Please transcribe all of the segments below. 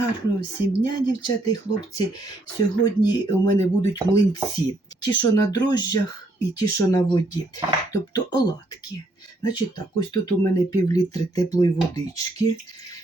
Гарного всім дня, дівчата і хлопці. Сьогодні у мене будуть млинці. Ті, що на дрожжах, і ті, що на воді. Тобто оладки. Значить так, ось тут у мене пів літри теплої водички.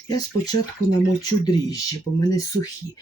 Я спочатку намочу дріжджі, бо в мене сухі.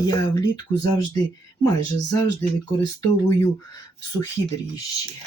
Я влітку завжди, майже завжди використовую сухі дріжджі.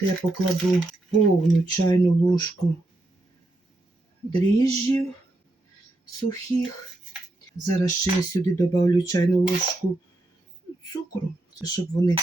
Я покладу повну чайну ложку дріжджів сухих. Зараз ще я сюди додавлю чайну ложку цукру, щоб вони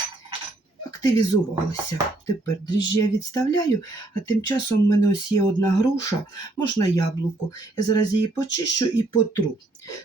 активізувалися. Тепер дріжджі я відставляю, а тим часом в мене ось є одна груша, можна яблуко. Я зараз її почищу і потру.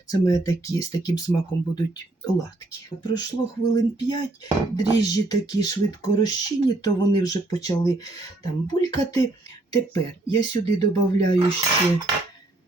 Це моє такі, з таким смаком будуть оладки. Пройшло хвилин 5, дріжджі такі швидко розчинні, то вони вже почали там булькати. Тепер я сюди додаю ще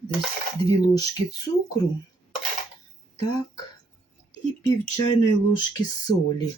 десь дві ложки цукру, так, і пів чайної ложки солі.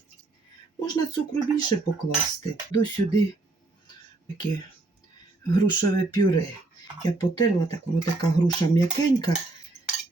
Можна цукру більше покласти. До сюди таке грушове пюре. Я потерла, так воно така груша м'якенька.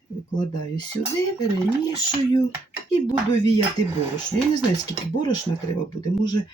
Викладаю сюди, перемішую і буду віяти борошно. Я не знаю, скільки борошна треба буде. Може,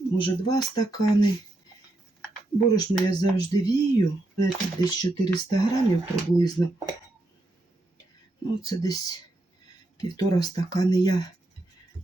може два стакани. Борошно я завжди вію. Тут десь 400 грамів приблизно. Ну, це десь півтора стакани я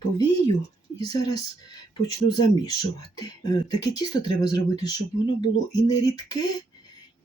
повію і зараз почну замішувати. Е, Таке тісто треба зробити, щоб воно було і не рідке,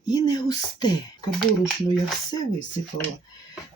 і не густе. Борошно я все висипала.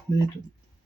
Мене тут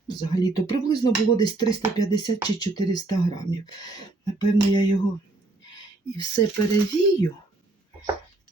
взагалі-то приблизно було десь 350 чи 400 грамів. Напевно, я його і все перевію.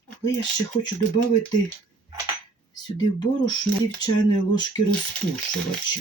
Але я ще хочу додати сюди в борошно пів ложки розпушувача.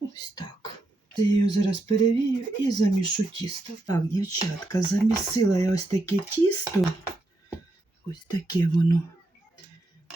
Ось так. Я його зараз перевію і замішу тісто. Так, дівчатка, замісила я ось таке тісто. Ось таке воно.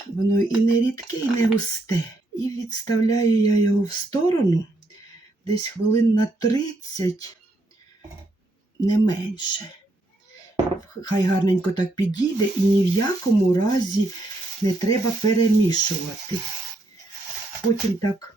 Воно і не рідке, і не густе. І відставляю я його в сторону десь хвилин на 30, не менше. Хай гарненько так підійде і ні в якому разі не треба перемішувати. Потім так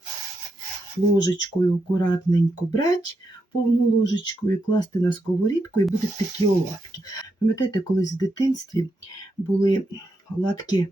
ложечкою акуратненько брати повну ложечку і класти на сковорідку, і будуть такі оладки. Пам'ятаєте, колись в дитинстві були оладки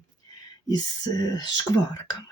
із е, шкварками.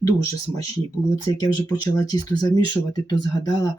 Дуже смачні були. Оце як я вже почала тісто замішувати, то згадала,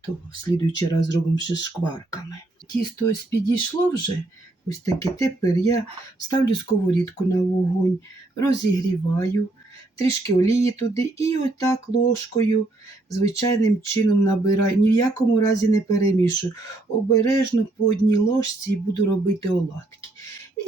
то в слідуючий раз зробимо ще шкварками. Тісто ось підійшло вже. Ось таке. Тепер я ставлю сковорідку на вогонь, розігріваю, трішки олії туди і отак ложкою звичайним чином набираю. Ні в якому разі не перемішую. Обережно по одній ложці буду робити оладки.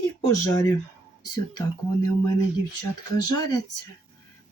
І пожарю. Ось отак вони у мене, дівчатка, жаряться.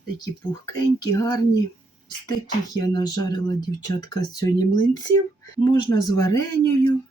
Такі пухкенькі, гарні. З таких я нажарила дівчатка сьогодні млинців. Можна з вареньою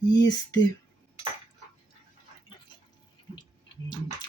їсти.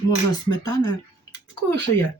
Можна сметана, в кого що є.